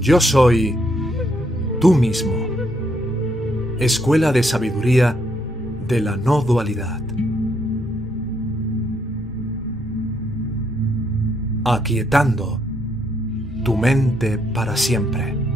Yo soy tú mismo, escuela de sabiduría de la no dualidad. Aquietando tu mente para siempre.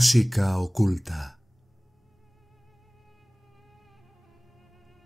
Música oculta.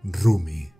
Rumi.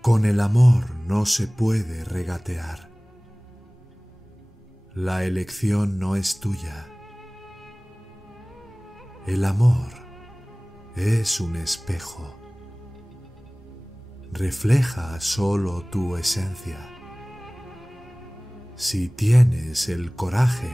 Con el amor no se puede regatear. La elección no es tuya. El amor es un espejo. Refleja solo tu esencia si tienes el coraje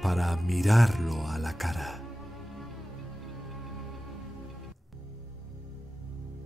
para mirarlo a la cara.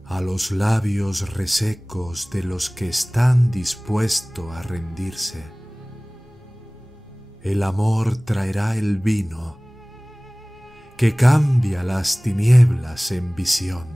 A los labios resecos de los que están dispuestos a rendirse, el amor traerá el vino que cambia las tinieblas en visión,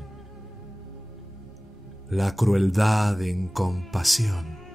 la crueldad en compasión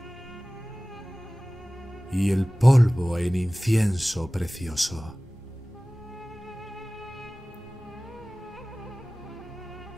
y el polvo en incienso precioso.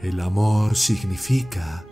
El amor significa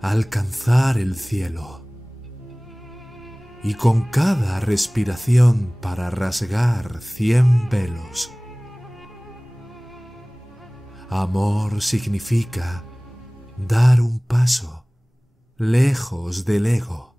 alcanzar el cielo y con cada respiración para rasgar cien velos. Amor significa dar un paso lejos del ego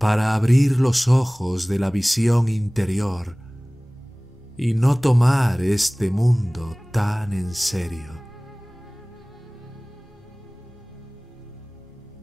para abrir los ojos de la visión interior y no tomar este mundo tan en serio.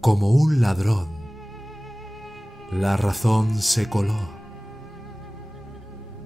Como un ladrón, la razón se coló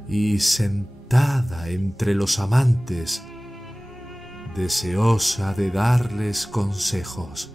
y sentada entre los amantes, deseosa de darles consejos,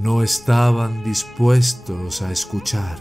no estaban dispuestos a escuchar.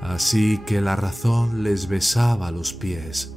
Así que la razón les besaba los pies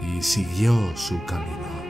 y siguió su camino.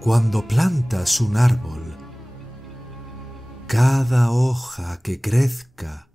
Cuando plantas un árbol, cada hoja que crezca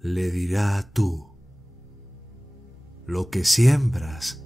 le dirá tú, lo que siembras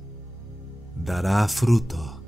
dará fruto.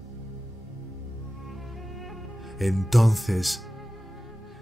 Entonces,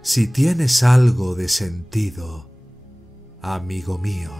si tienes algo de sentido, amigo mío,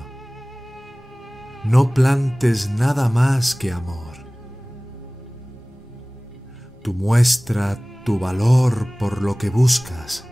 no plantes nada más que amor. Tú muestra tu valor por lo que buscas.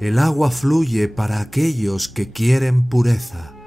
El agua fluye para aquellos que quieren pureza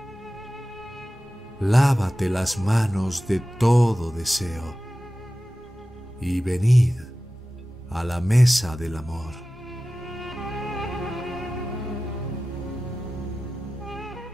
lávate las manos de todo deseo y venid a la mesa del amor.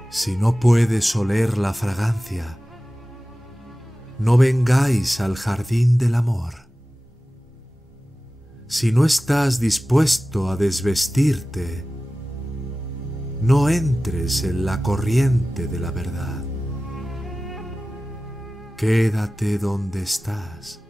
Si no puedes oler la fragancia, no vengáis al jardín del amor. Si no estás dispuesto a desvestirte, no entres en la corriente de la verdad. Quédate donde estás.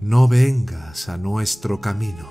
No vengas a nuestro camino.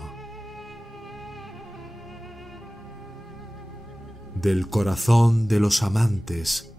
Del corazón de los amantes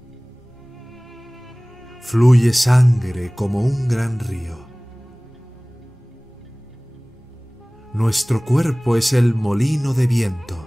fluye sangre como un gran río. Nuestro cuerpo es el molino de viento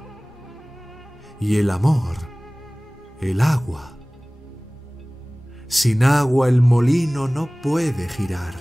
y el amor, el agua sin agua el molino no puede girar.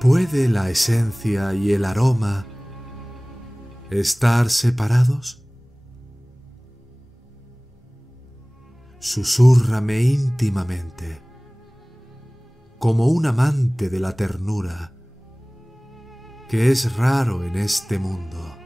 ¿Puede la esencia y el aroma estar separados? Susúrrame íntimamente, como un amante de la ternura, que es raro en este mundo.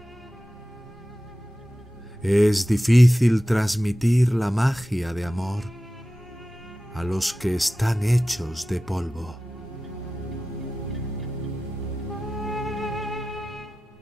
Es difícil transmitir la magia de amor a los que están hechos de polvo.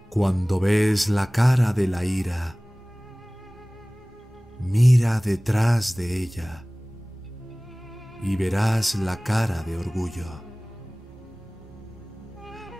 Cuando ves la cara de la ira, mira detrás de ella y verás la cara de orgullo.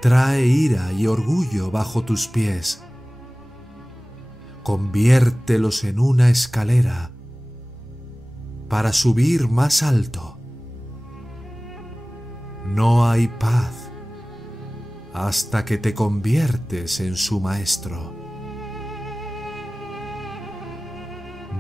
Trae ira y orgullo bajo tus pies conviértelos en una escalera para subir más alto. No hay paz hasta que te conviertes en su maestro.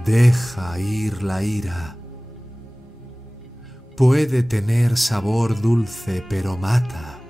Deja ir la ira. Puede tener sabor dulce, pero mata.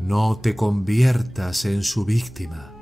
No te conviertas en su víctima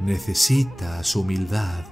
necesitas humildad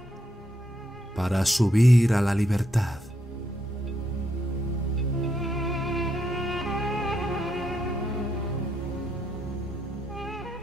para subir a la libertad.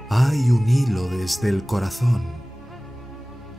Hay un hilo desde el corazón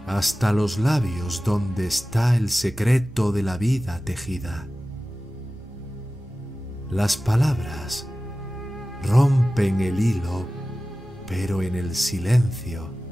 hasta los labios donde está el secreto de la vida tejida. Las palabras rompen el hilo, pero en el silencio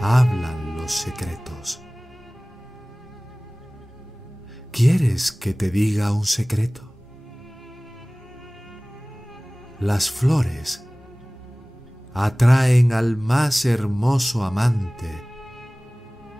hablan los secretos. ¿Quieres que te diga un secreto? Las flores atraen al más hermoso amante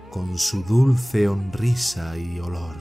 con su dulce sonrisa y olor.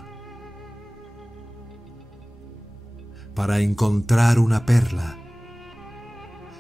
Para encontrar una perla,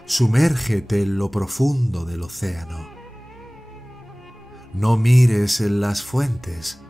sumérgete en lo profundo del océano no mires en las fuentes.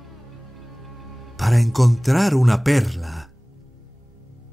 Para encontrar una perla,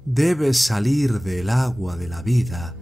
debes salir del agua de la vida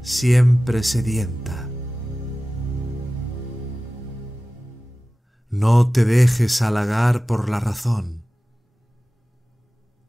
siempre sedienta. No te dejes halagar por la razón.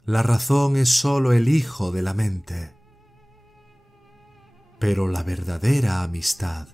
La razón es sólo el hijo de la mente. Pero la verdadera amistad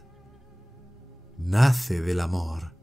nace del amor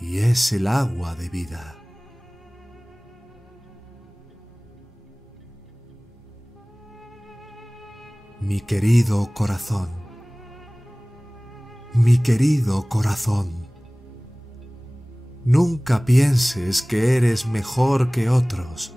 y es el agua de vida. Mi querido corazón, mi querido corazón, nunca pienses que eres mejor que otros.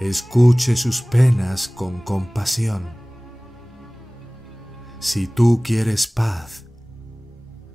Escuche sus penas con compasión. Si tú quieres paz,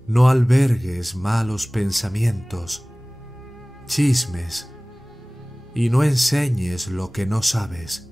no albergues malos pensamientos, chismes, y no enseñes lo que no sabes.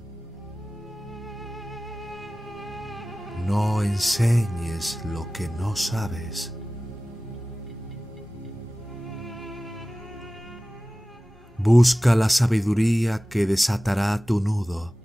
No enseñes lo que no sabes. Busca la sabiduría que desatará tu nudo.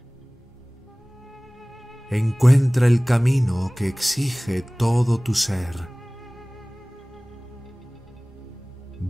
Encuentra el camino que exige todo tu ser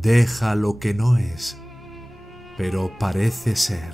Deja lo que no es, pero parece ser.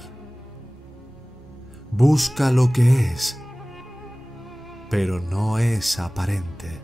Busca lo que es, pero no es aparente.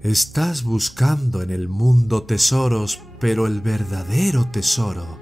Estás buscando en el mundo tesoros, pero el verdadero tesoro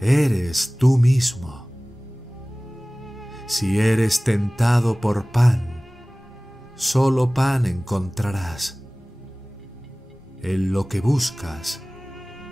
eres tú mismo. Si eres tentado por pan, solo pan encontrarás. En lo que buscas,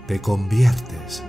te conviertes.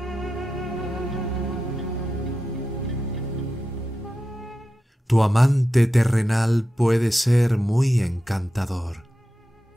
Tu amante terrenal puede ser muy encantador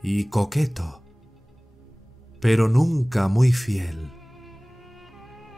y coqueto, pero nunca muy fiel.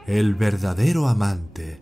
El verdadero amante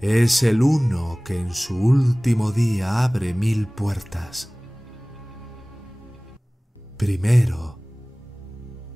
es el uno que en su último día abre mil puertas Primero,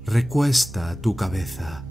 recuesta tu cabeza.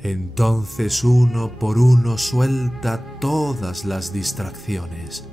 Entonces uno por uno suelta todas las distracciones.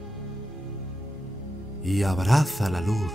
y abraza la luz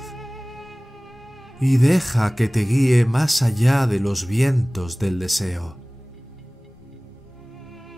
y deja que te guíe más allá de los vientos del deseo.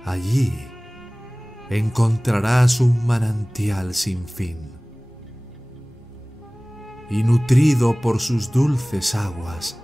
Allí encontrarás un manantial sin fin y nutrido por sus dulces aguas,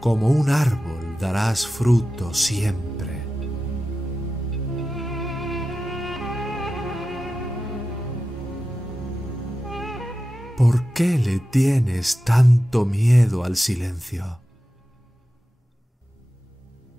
como un árbol darás fruto siempre. ¿Por qué le tienes tanto miedo al silencio?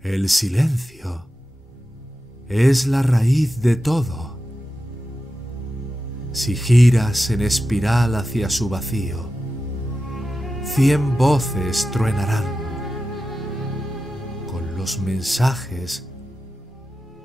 El silencio es la raíz de todo. Si giras en espiral hacia su vacío, cien voces truenarán con los mensajes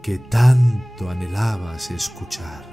que tanto anhelabas escuchar.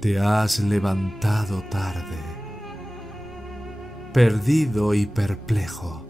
Te has levantado tarde, perdido y perplejo,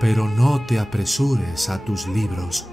pero no te apresures a tus libros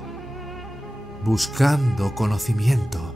buscando conocimiento.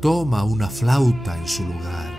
Toma una flauta en su lugar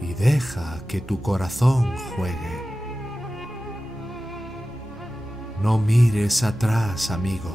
y deja que tu corazón juegue. No mires atrás, amigo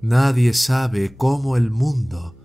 Nadie sabe cómo el mundo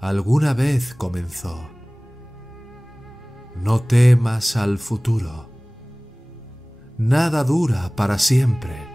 alguna vez comenzó. No temas al futuro. Nada dura para siempre.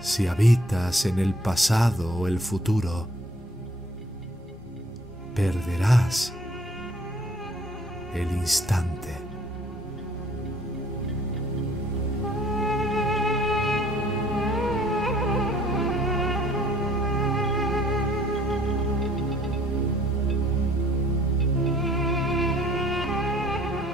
Si habitas en el pasado o el futuro, perderás el instante.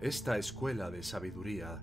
Esta escuela de sabiduría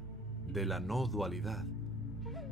de la no dualidad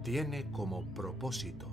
tiene como propósito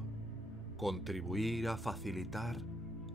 contribuir a facilitar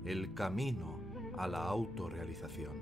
el camino a la autorrealización.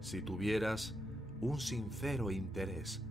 Si tuvieras un sincero interés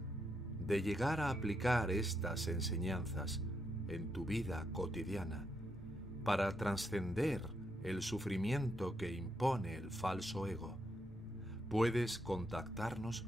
de llegar a aplicar estas enseñanzas en tu vida cotidiana para trascender el sufrimiento que impone el falso ego, puedes contactarnos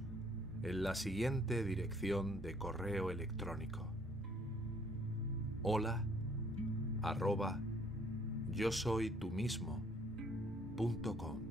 en la siguiente dirección de correo electrónico. Hola arroba yo soy tú mismo punto com.